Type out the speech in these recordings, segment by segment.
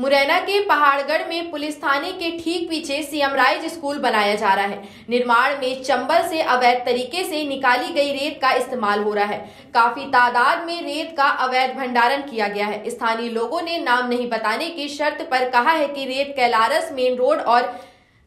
मुरैना के पहाड़गढ़ में पुलिस थाने के ठीक पीछे सीएम राइज स्कूल बनाया जा रहा है। निर्माण में चंबल से अवैध तरीके से निकाली गई रेत का इस्तेमाल हो रहा है। काफ़ी तादाद में रेत का अवैध भंडारण किया गया है। स्थानीय लोगों ने नाम नहीं बताने की शर्त पर कहा है कि रेत कैलारस मेन रोड और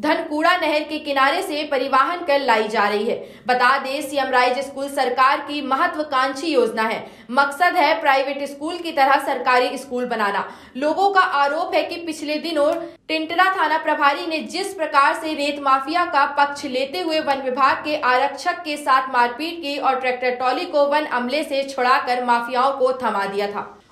धनकूड़ा नहर के किनारे से परिवहन कर लाई जा रही है। बता दें, सीएम राइज स्कूल सरकार की महत्वाकांक्षी योजना है, मकसद है प्राइवेट स्कूल की तरह सरकारी स्कूल बनाना। लोगों का आरोप है कि पिछले दिनों टिंटरा थाना प्रभारी ने जिस प्रकार से रेत माफिया का पक्ष लेते हुए वन विभाग के आरक्षक के साथ मारपीट की और ट्रैक्टर ट्रॉली को वन अमले से छुड़ाकर माफियाओं को थमा दिया था।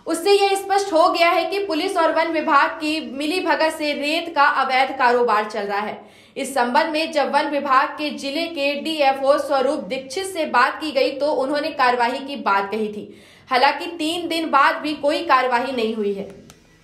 उससे यह स्पष्ट हो गया है कि पुलिस और वन विभाग की मिली भगत से रेत का अवैध कारोबार चल रहा है। इस संबंध में जब वन विभाग के ज़िले के डीएफओ स्वरूप दीक्षित से बात की गई तो उन्होंने कार्यवाही की बात कही थी। हालाँकि तीन दिन बाद भी कोई कार्यवाही नहीं हुई है।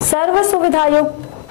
सर्व सुविधा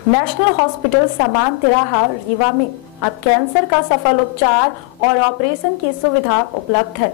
नेशनल हॉस्पिटल समान तिराहा रीवा में। अब कैंसर का सफल उपचार और ऑपरेशन की सुविधा उपलब्ध है।